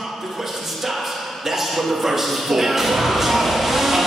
drop, the question stops. That's what the verse is for. I'm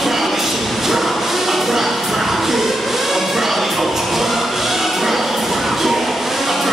proudly shooting. I'm proud, proud kid. I'm proudly drop. I'm. I'm. I'm. I'm I'm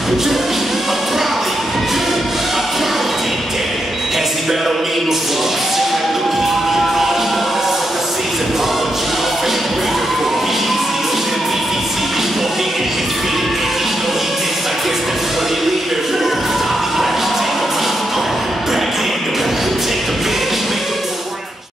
I'm. I'm battle